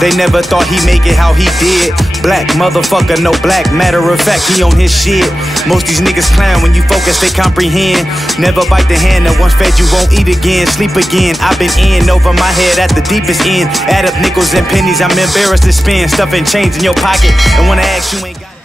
They never thought he'd make it how he did. Black motherfucker, no black. Matter of fact, he on his shit. Most these niggas clown when you focus, they comprehend. Never bite the hand that once fed you won't eat again. Sleep again. I've been in over my head at the deepest end. Add up nickels and pennies. I'm embarrassed to spend stuff and change in your pocket. And when I ask you ain't got it.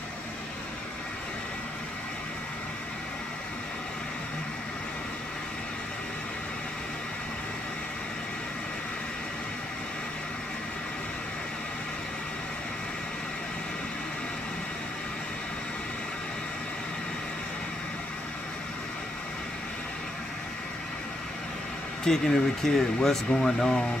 Kicking it with kid. What's going on?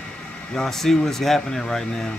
Y'all see what's happening right now.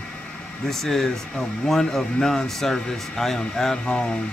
This is a one of none service. I am at home.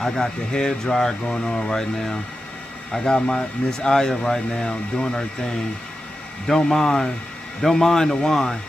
I got the hair dryer going on right now. I got my Miss Aya right now doing her thing. Don't mind, don't mind the wine.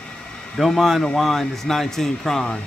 Don't mind the wine. It's 19 crimes.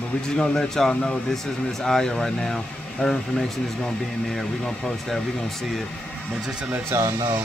But we just gonna let y'all know this is Miss Aya right now. Her information is gonna be in there. We're gonna post that. We're gonna see it. But just to let y'all know,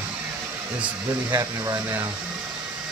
it's really happening right now.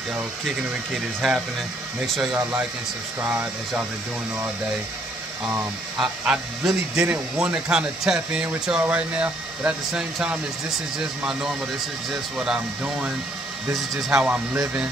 Yo, Kicking It Kid is happening. Make sure y'all like and subscribe as y'all been doing all day. Um, I, I really didn't want to kind of tap in with y'all right now, but at the same time, is this is just my normal. This is just what I'm doing. This is just how I'm living.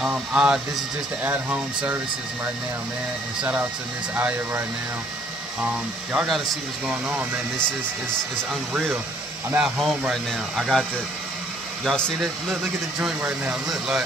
Um, I, this is just the at-home services right now, man. And shout out to Miss Aya right now. Um, y'all got to see what's going on, man. This is it's, it's unreal. I'm at home right now. I got the Y'all see that? Look, look at the joint right now. Look, like,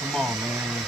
come on, man.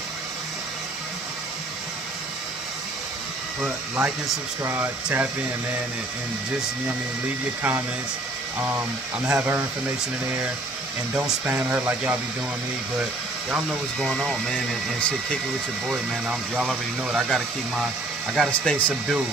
But like and subscribe, tap in, man, and, and just, you know I mean, leave your comments. Um, I'm gonna have her information in there, and don't spam her like y'all be doing me. But y'all know what's going on, man, and, and shit, kick it with your boy, man. Y'all already know it. I gotta keep my, I gotta stay subdued.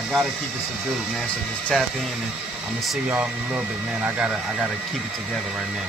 I gotta keep it subdued, man. So just tap in and I'm gonna see y'all in a little bit, man. I gotta I gotta keep it together right now.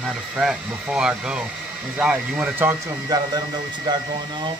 Matter of fact, before I go, Ms. I, you wanna talk to him? You gotta let him know what you got going on.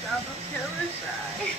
Stop, shy.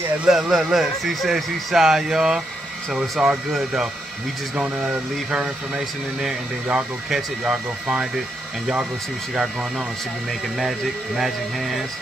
Yeah, yeah, look, look, look. She says she's shy, y'all. So it's all good though. We just gonna leave her information in there and then y'all go catch it, y'all go find it, and y'all go see what she got going on. She be making magic, magic hands.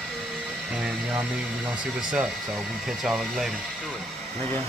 And you know what I mean? We're gonna see what's up. So we catch y'all later. Do it. Nigga,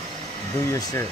do your shit.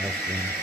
That's good.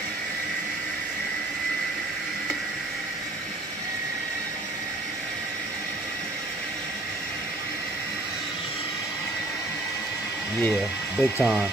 Yeah, big time.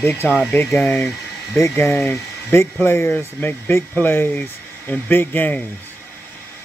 Big time, big game, big game. Big players make big plays in big games.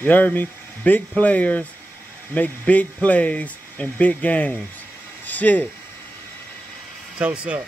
You heard me? Big players make big plays in big games. Shit. Toast up.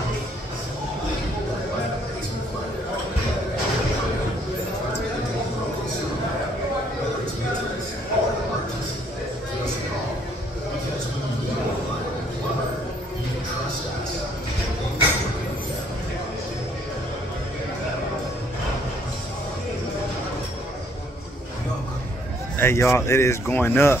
Y'all, it is going up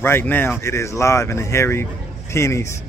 right now. It is live in the Harry Penny's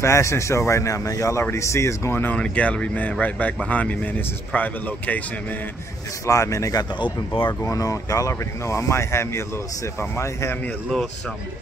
fashion show right now, man. Y'all already see it's going on in the gallery, man. Right back behind me, man. This is private location, man. It's fly, man. They got the open bar going on. Y'all already know. I might have me a little sip. I might have me a little something.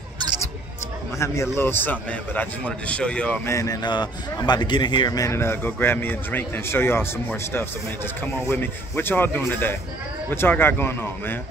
I'm gonna have me a little something, man. But I just wanted to show y'all, man. And uh, I'm about to get in here, man, and uh, go grab me a drink and show y'all some more stuff. So, man, just come on with me. What y'all doing today? What y'all got going on, man?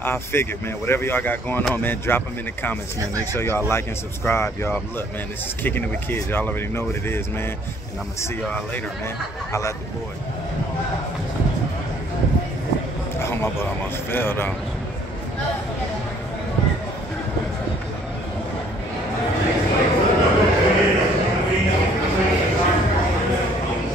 I figured, man, whatever y'all got going on, man, drop them in the comments, man. Make sure y'all like and subscribe, y'all. Look, man, this is Kicking It With Kids. Y'all already know what it is, man. And I'm going to see y'all later, man. Holla at the boy. Oh, my boy almost fell, though.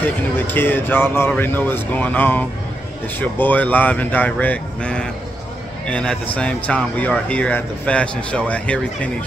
Kicking it with kids. Y'all already know what's going on. It's your boy live and direct, man. And at the same time, we are here at the fashion show at Harry Penny's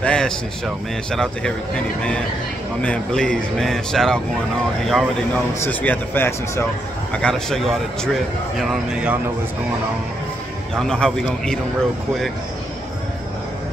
fashion show, man. Shout out to Harry Penny, man. My man Bleeze, man. Shout out going on. And y'all already know, since we at the fashion show, I gotta show you all the drip. You know what I mean? Y'all know what's going on. Y'all know how we gonna eat them real quick.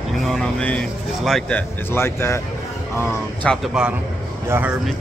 You know what I mean? It's like that. It's like that. Um, top to bottom. Y'all heard me?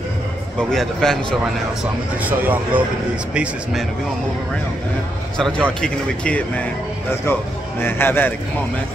But we at the fashion show right now, so I'm gonna just show y'all a little bit of these pieces, man, and we gonna move around, man. Shout out to y'all kicking it with kid, man. Let's go. Man, have at it. Come on, man.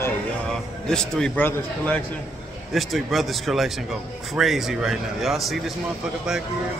Hey, y'all. This Three Brothers collection, this Three Brothers collection go crazy right now. Y'all see this motherfucker back here?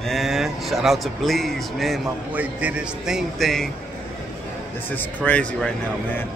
Man, shout out to Bleeze, man. My boy did his thing thing. This is crazy right now, man.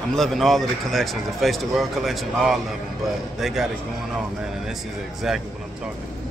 I'm loving all of the collections, the Face the World collection, all of them, but they got it going on, man, and this is exactly what I'm talking about.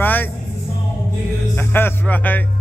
Right. That's right.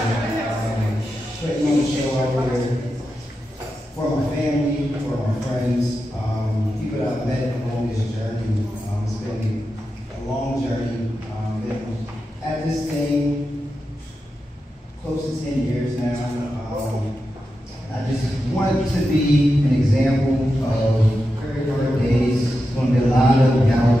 Be an example of dark days. It's going to be a lot of doubt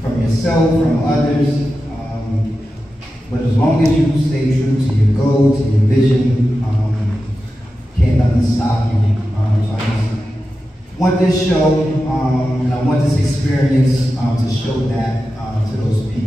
from yourself, from others. Um, but as long as you stay true to your goal, to your vision, um, can't nothing stop you. Um, so I just want this show, um, and I want this experience um, to show that um, to those people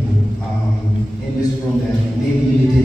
in this room that maybe you did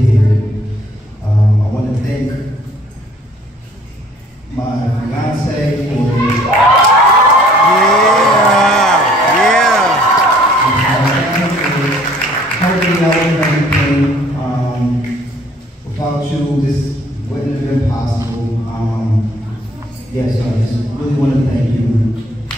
yes, I really want to thank you.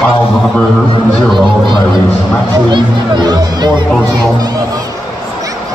File number zero, Tyrese Maxey, with four personal.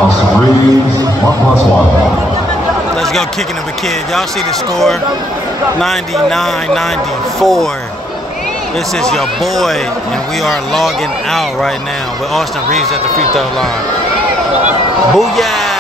Austin Reaves, one plus one. Let's go kicking it with kid. Y'all see the score? 99-94. This is your boy, and we are logging out right now with Austin Reaves at the free throw line. Booyah!